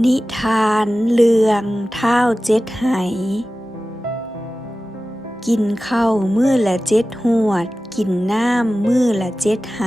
นิทานเรื่องเท้าเจ็ดไห กินข้าวมือละเจ็ดหวด กินน้ำมือละเจ็ดไห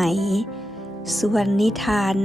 ส่วนนิทาน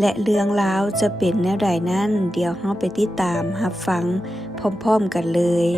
และเรื่องราวจะเป็นแนวใดนั้น เดี๋ยวเราไปติดตามรับฟังพร้อมๆกันเลย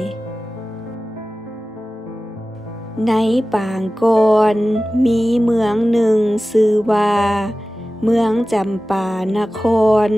ในปางกอนมีเมืองหนึ่งชื่อว่า เมืองจำปานคร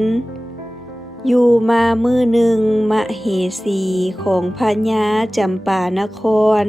อยู่มามือหนึ่งมะเหสีของพญาจำปานคร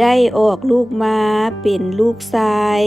ได้ออกลูกมาเป็นลูกชาย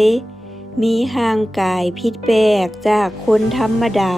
มีห่างกายผิดแปลกจากคนธรรมดา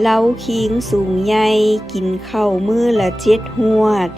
เล้าคิงสูงใหญ่กินข้าวมือละเจ็ดหวด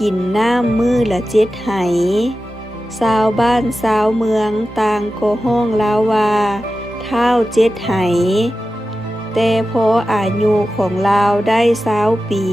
กินน้ำมือละเจ็ดไหสาวบ้านสาวเมืองต่างก็ห้องลาวาเท่าเจ็ดไห แต่พออายุของลาวได้สาวปี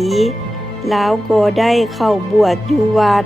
ลาวก็ได้เข้าบวชอยู่วัด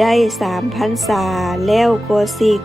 ได้สามพรรษาแล้วก็สิก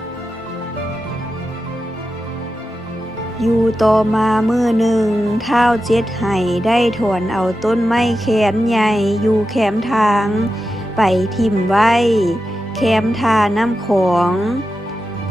อยู่ต่อมาเมื่อหนึ่งเท้าเจ็ดไห่ได้ถอนเอาต้นไม้แขนใหญ่อยู่แคมทาง ไปทิ่มไว้ แคมทาน้ำของ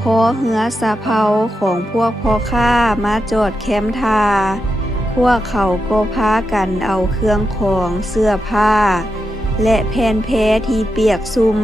พอเหือสะเพาของพวกพ่อข้ามาจอดแคมทา พวกเขาก็พากันเอาเครื่องของเสื้อผ้า และแผ่นแพรที่เปียกซุม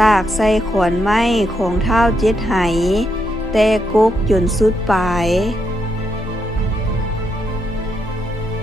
ตากใส่ขอนไม้ของเท้าเจ็ดไหแต่กกจนสุดปลาย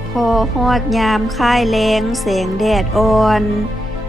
พอฮอดยามค่ายแรงแสงแดดอ่อน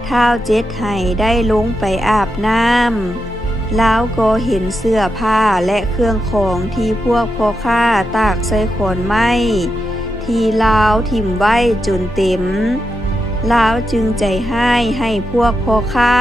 เท้าเจ็ดไหได้ลงไปอาบน้ำ แล้วก็เห็นเสื้อผ้าและเครื่องของที่พวกพ่อข้าตากใส่ขอนไม้ ที่ลาวถิ่มไว้จนเต็มลาวจึงใจให้ให้พวกพ่อข้า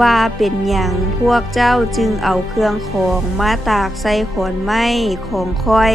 ว่าเป็นอย่างพวกเจ้าจึงเอาเครื่องของมาตากใส่ขอนไม้ของค่อย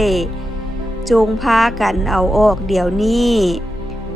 จงพากันเอาออกเดี๋ยวนี้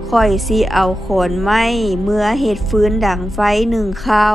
ค่อยสิเอาขอนไม้เมื่อเห็ดฟื้นดังไฟหนึ่งเข้า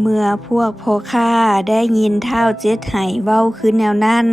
เมื่อพวกพ่อข้าได้ยินเท้าเจ็ดไหเว้าขึ้นแนวนั้น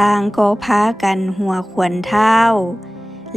ต่างก็พากันหัวขวนเท้า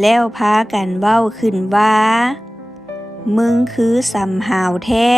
แล้วพากันเว้าขึ้นว่า มึงคือสำหาวแท้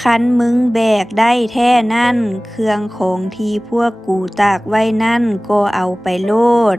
คันมึงแบกได้แท้นั่น เครื่องของที่พวกกูตากไว้นั่นก็เอาไปโลด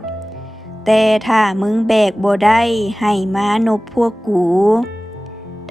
แต่ถ้ามึงแบกบ่ได้ให้มานบพวกกู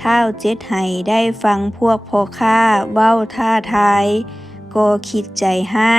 ท้าเจ็ดไห้ได้ฟังพวกพ่อข้าเว้าท่าทาย ก็คิดใจให้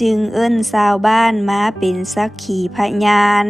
จึงเอิ้นชาวบ้านมาเป็นสักขีพยาน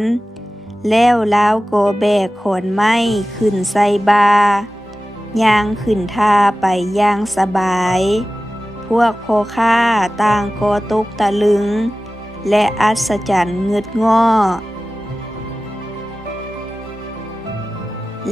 แล้วแลาวโกแบกขอนไม้ขึ้นใส่บาย่างขึ้นท่าไปย่างสบาย พวกพ่อข้าต่างก็ตกตะลึง และอัศจรรย์เงืดง้อ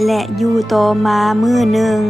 และอยู่ต่อมามือหนึ่ง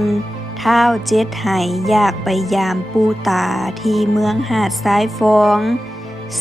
ท้าวเจ็ดไหอยากไปยามปูตาที่เมืองหาดซ้ายฟอง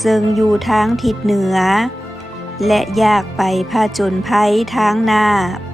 ซึ่งอยู่ทางทิศเหนือ และอยากไปผาจญภัยทางหน้า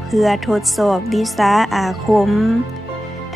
เพื่อทดสอบวิสาอาคม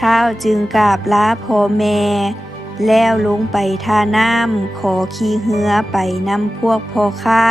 ท้าวจึงกราบลาพ่อแม่ แล้วลงไปท่าน้ำขอขี่เหือไปนำพวกพ่อข้า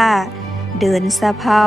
เดินสะเพา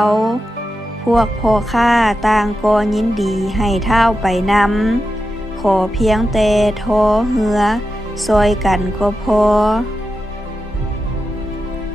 พวกพ่อข้าต่างก็ยินดีให้เท้าไปนำขอเพียงแต่ทอเหือซอยกันก็พอ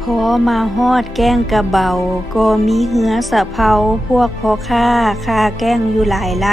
พอมาฮอดแก้งกระเบา ก็มีเหือสะเพาพวกพ่อข้าคาแก้งอยู่หลายล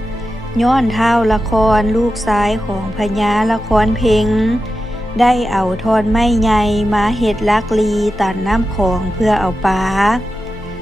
ำ ย้อนเท้าละครลูกซ้ายของพญาละครเพลงได้เอาทอนไม้ใหญ่มาเห็ดลักลีตัดน้ำของเพื่อเอาปลา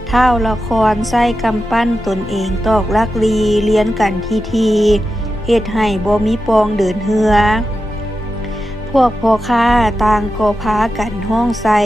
เท้าละครไส้กำปั้นตนเองตอกลักลีเลี้ยนกันทีทีเฮ็ดให้บ่มีปองเดินเหือ พวกพ่อค้าต่างก็พากันห้องใส่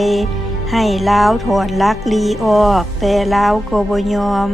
ให้ล้าวถอนลักลีออก แต่ล้าวก็บ่ยอม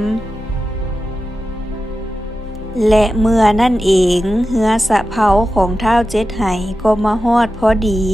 และเมื่อนั่นเองเหือสะเพาของเท้าเจ็ดไหก็มาฮอดพอดี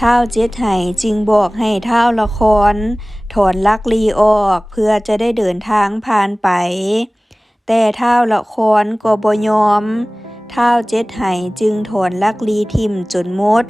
ท้าเจ็ดไหจึงบอกให้เท้าละคร ถอนลักลีออกเพื่อจะได้เดินทางผ่านไป แต่เท้าละครก็บ่ยอมเท้าเจ็ดไหจึงถอนลักลีทิมจนมด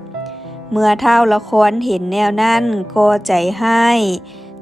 เมื่อเท้าละครเห็นแนวนั้นก็ใจให้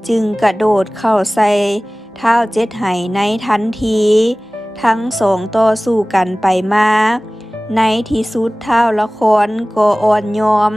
จึงกระโดดเข้าใส่เท้าเจ็ดไหในทันที ทั้งสองต่อสู้กันไปมาในที่สุดเท้าละครก็อ่อนยอม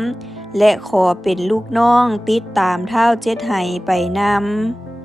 และขอเป็นลูกน้องติดตามเท้าเจ็ดไหไปน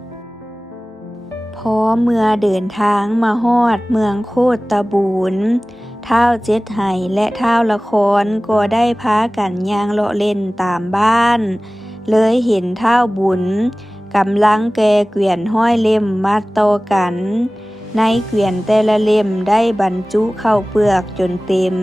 ำ พอเมื่อเดินทางมาฮอดเมืองโคตตะบูนท้าเจ็ดไหและเท้าละครก็ได้พากันยางเลาะเล่นตามบ้าน เลยเห็นเท้าบุญกำลังแกเกวียนห้อยเล่มมาโตกัน ในเกวียนแต่ละเล่มได้บรรจุเข้าเปลือกจนเต็ม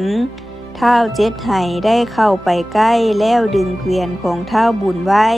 ท้าเจ็ดไหได้เข้าไปใกล้แล้วดึงเกวียนของเท้าบุญไว้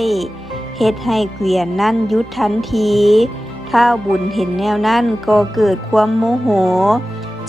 เฮ็ดให้เกวียนนั่นยุดทันทีเท้าบุญเห็นแนวนั้นก็เกิดความโมโห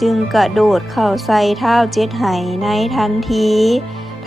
จึงกระโดดเข้าใส่เท้าเจ็ดไหในทันที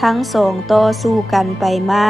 ทั้งสองต่อสู้กันไปมา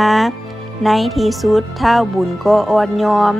ในที่สุดเท้าบุญก็อ่อนยอม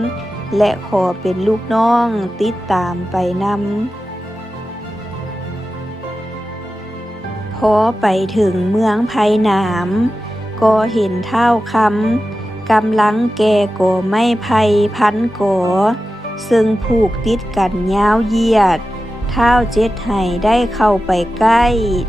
และขอเป็นลูกน้องติดตามไปนำ อไปถึงเมืองไผ่หนาม ก็เห็นเท่าคำกำลังแก่ก่อไม้ไผ่พันก่อซึ่งผูกติดกันยาวเหยียดเท้าเจ็ดไห้ได้เข้าไปใกล้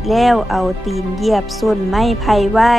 แล้วเอาตีนเหยียบส้นไม้ไผ่ไว้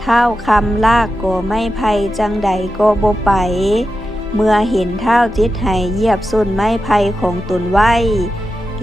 เท้าคำลากก่อไม้ไผ่จังใดก็บ่ไป เมื่อเห็นเท้าเจ็ดไห้เหยียบส้นไม้ไผ่ของตนไว้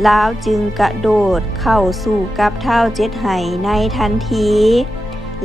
ล้าวจึงกระโดดเข้าสู่กับเท้าเจ็ดไหในทันที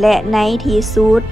และในที่สุด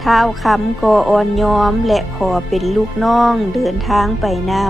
เท้าคำก็อ่อนยอมและขอเป็นลูกน้องเดินทางไปนำ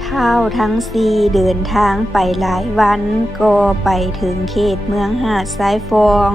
เท้าทั้งสี่เดินทางไปหลายวัน ก็ไปถึงเขตเมืองหาดสายฟอง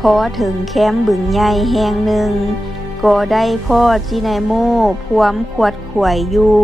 พอถึงแคมป์บึงใหญ่แห่งหนึ่ง ก็ได้พ่อจินายโม่พวมขวดขวยอยู่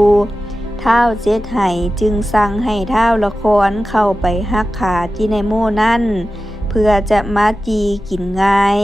ท้าวเจ็ดไหจึงสั่งให้ท้าวละครเข้าไปหักขาจิไนโมนั่น เพื่อจะมาจีกินง่าย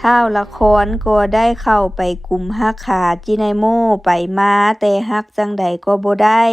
ท้าวละครก็ได้เข้าไปกุมหักขาจิไนโมไปมาแต่หักจังใดก็บ่ได้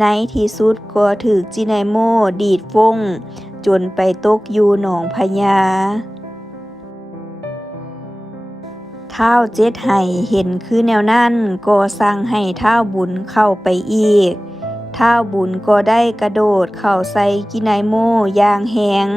ในที่สุดก็ถือจิไนโมดีดฟงจนไปตกอยู่หนองพญา ท้าวเจ็ดไห้เห็นคือแนวนั้นก็สั่งให้ท้าวบุญเข้าไปอีกท้าวบุญก็ได้กระโดดเข้าใส่กินายโมย่างแหง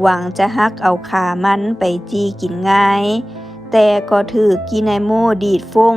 หวังจะฮักเอาขามันไปจีกินง่าย แต่ก็ถือกินายโมดีดฟง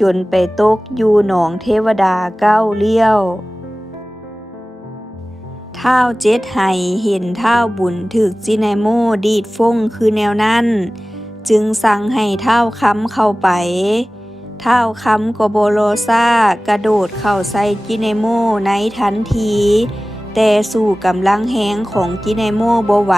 จนไปตกอยู่หนองเทวดาเก้าเลี้ยวท้าวเจ็ดไห้เห็นท้าวบุญถึกจินายโมดีดฟงคือแนวนั้น จึงสั่งให้เท้าคำเข้าไป เท้าคำกโบโลซากระโดดเข้าใส่จิเนโมในทันที แต่สู่กำลังแห้งของจิเนโมบ่ไหว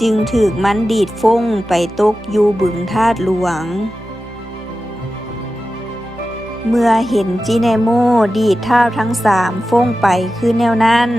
จึงถึกมันดีดฟงไปตกอยู่บึงธาตุหลวง เมื่อเห็นจิเนโมดีดเท้าทั้งสามฟงไปคือแนวนั้น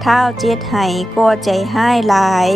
เท้าเจ็ดไห้ก็ใจห้ายหลาย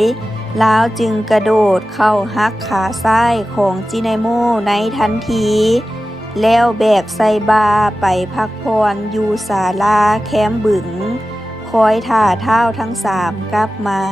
ลาวจึงกระโดดเข้าฮักขาซ้ายของจิไนโมในทันที แล้วแบกใส่บาไปพักพรอยู่ศาลาแคมบึง คอยถ่าเท้าทั้งสามกลับมา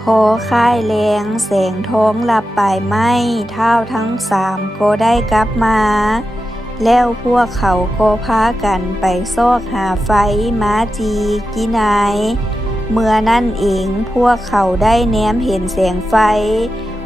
พอค่ายแรงแสงท้องหลับไปไหมเท้าทั้งสามก็ได้กลับมา แล้วพวกเขาก็พากันไปซอกหาไฟมาจีกินาย เมื่อนั่นเองพวกเขาได้แนมเห็นแสงไฟ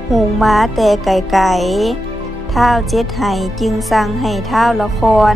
หุงม้าแต่ไกลๆท้าวเจ็ดไห้จึงสั่งให้ท้าวละคร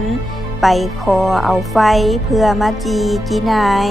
ไปขอเอาไฟเพื่อมาจีจีนาย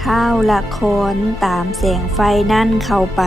ท้าวละครตามแสงไฟนั่นเข้าไป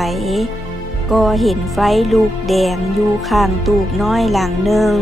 ก็เห็นไฟลูกแดงอยู่ข้างตูบน้อยหลังหนึ่ง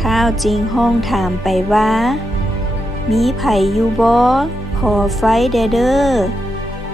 ท้าวจริงห้องถามไปว่า มีไผอยู่บ่ขอไฟเดอเด้อ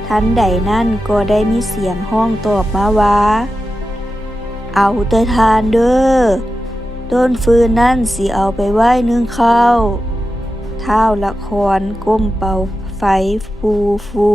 ทันใดนั่นก็ได้มีเสียงห้องตอบมาว่า เอาแต่ทานเด้อ ต้นฟืนนั่นสิเอาไปไหว้นึ่งข้าวท้าวละครก้มเป่าไฟฟูฟู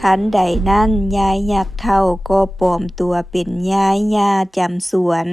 ทันใดนั่นยายยักเท่าก็ปลอมตัวเป็นยายยาจำสวน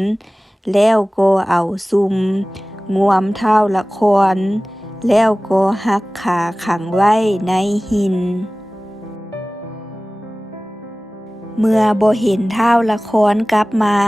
แล้วก็เอาซุมงวมเท่าละคร แล้วก็หักขาขังไว้ในหิน เมื่อบ่เห็นเท่าละครกลับมา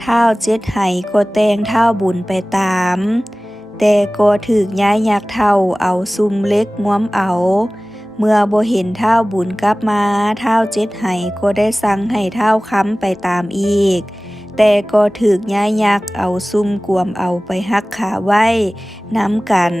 เท่าเจ็ดไห้ก็แต่งเท่าบุญไปตาม แต่ก็ถึกย้ายยักเท่าเอาซุ่มเล็กง้วมเอา เมื่อบ่เห็นเท่าบุญกลับมาเท่าเจ็ดไห้ก็ได้สั่งให้เท่าค้ำไปตามอีก แต่ก็ถึกย้ายยักเอาซุ่มกวมเอาไปหักขาไว้น้ำกัน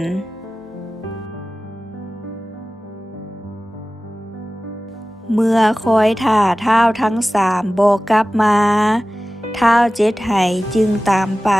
เมื่อคอยถ่าเท้าทั้งสามโบกลับมาเท้าเจ็ดไห้จึงตามไป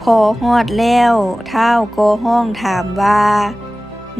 พอฮอดแล้วเท้าก็ห้องถามว่า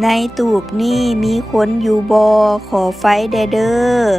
ในตูบนี่มีคนอยู่บอขอไฟเดเดอร์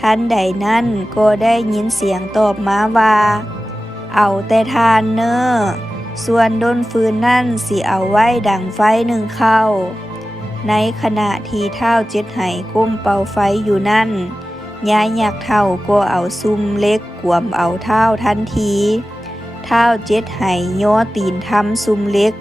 ทันใดนั่นก็ได้ยินเสียงตอบมาว่า เอาแต่ทานเนอส่วนดนฟืนนั่นสิเอาไว้ดังไฟหนึ่งเข้า ในขณะที่เท้าเจ็ดไห้ก้มเป่าไฟอยู่นั่นยายอยากเท่าก็เอาซุ่มเล็กกวมเอาเท้าทันที เท้าเจ็ดไห้ย่อตีนทำซุ่มเล็ก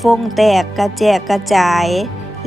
ฟงแตกกระแจกกระจาย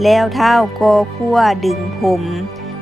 แล้วเท้าก็คั่วดึงผม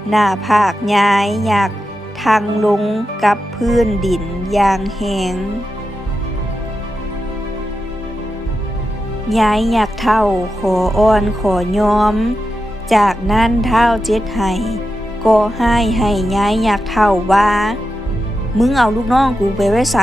หน้าผากย้ายอยากทางลงกับพื้นดินอย่างแหงย้ายอยากเท่าขออ้อนขอยอม จากนั้นเท่าเจ็ดไห้ก็ให้ให้ย้ายอยากเท่าว่า มึงเอาลูกน้องกูไปไว้ใส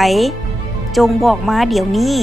จงบอกมาเดี๋ยวนี้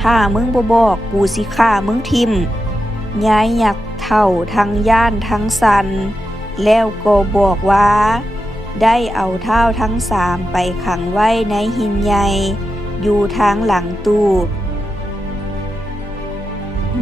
ถ้ามึงบ่บอกกูสิฆ่ามึงทิมย้ายอยากเท่าทั้งย่านทั้งสัน แล้วก็บอกว่า ได้เอาเท้าทั้งสามไปขังไว้ในหินใหญ่ อยู่ทางหลังตู้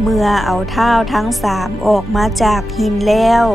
เมื่อเอาเท้าทั้งสามออกมาจากหินแล้ว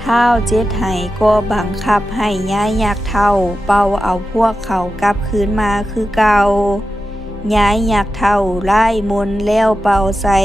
เท้าเจ็ดไห้ก็บังคับให้ย้ายยักษ์เท่าเป่าเอาพวกเขากลับคืนมาคือเก่าย้ายยักษ์เท่าไล่มนแล้วเป่าใส่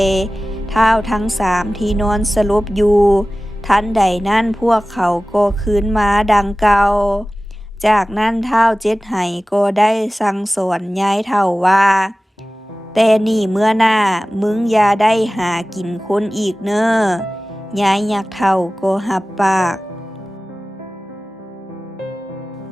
เท้าทั้งสามที่นอนสลบอยู่ ทันใดนั่นพวกเขาก็คืนมาดังเก่าจากนั้นเท้าเจ็ดไห้ก็ได้สั่งสอนย้ายเท่าว่า แต่นี่เมื่อหน้ามึงอย่าได้หากินคนอีกเนอ้อย้ายอยากเท่าก็หับปาก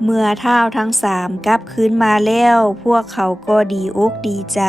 เมื่อเท้าทั้งสามกลับคืนมาแล้ว พวกเขาก็ดีอกดีใจ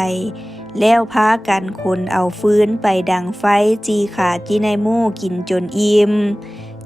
แล้วพากันคนเอาฟื้นไปดังไฟจีขาจีในมู่กินจนอิ่ม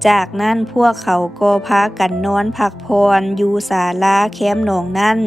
จากนั้นพวกเขาก็พากันนอนพักพรอยู่ศาลาแคมป์หนองนั่น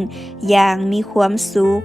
อย่างมีความสุข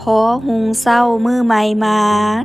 พอหุงเศร้ามือใหม่มา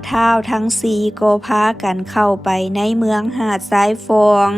เท้าทั้งสีก็พากันเข้าไปในเมืองหาดสายฟอง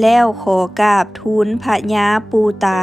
แล้วขอกราบทูลพระยาปูตา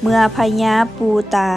เมื่อพญาปูตา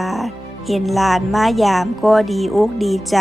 เห็นหลานมายามก็ดีอกดีใจ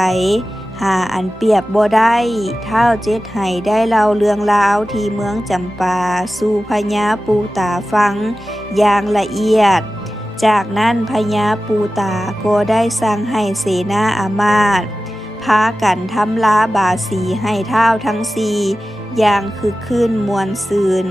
หาอันเปียบบ่ได้เท่าเจ็ดไห้ได้เล่าเรื่องราวที่เมืองจำปา สู่พญาปูตาฟัง อย่างละเอียด จากนั้นพญาปูตาก็ได้สั่งให้เสนาอามาตพากันทำลาบาสีให้เท่าทั้งสี่ ย่างคือขึ้นมวลซืน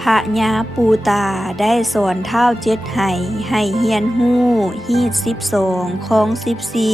พระยาปูตาได้สอนเท่าเจ็ดไห้ให้เฮียนหู้ ฮีดสิบสองของสิบสี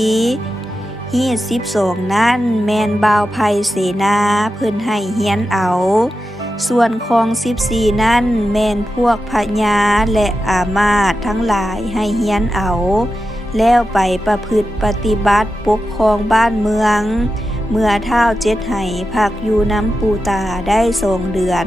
ฮีดสิบสองนั่นแมนบาวไพเสนาเพิ่นให้เฮียนเอา ส่วนของสิบสีนั่นแมนพวกพญาและอามาตทั้งหลายให้เฮียนเอา แล้วไปประพฤติปฏิบัติปกครองบ้านเมือง เมื่อเท่าเจ็ดไห้พักอยู่น้ำปูตาได้สองเดือน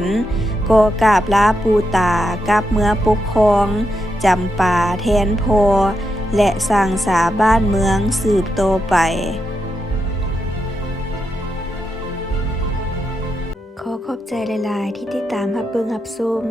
ก็กราบลาปูตากับเมื่อปกครองจำป่าแทนพอ และสร้างสาบ้านเมืองสืบโตไป ขอขอบใจหลาย ๆ ที่ติดตามรับเบิงรับชม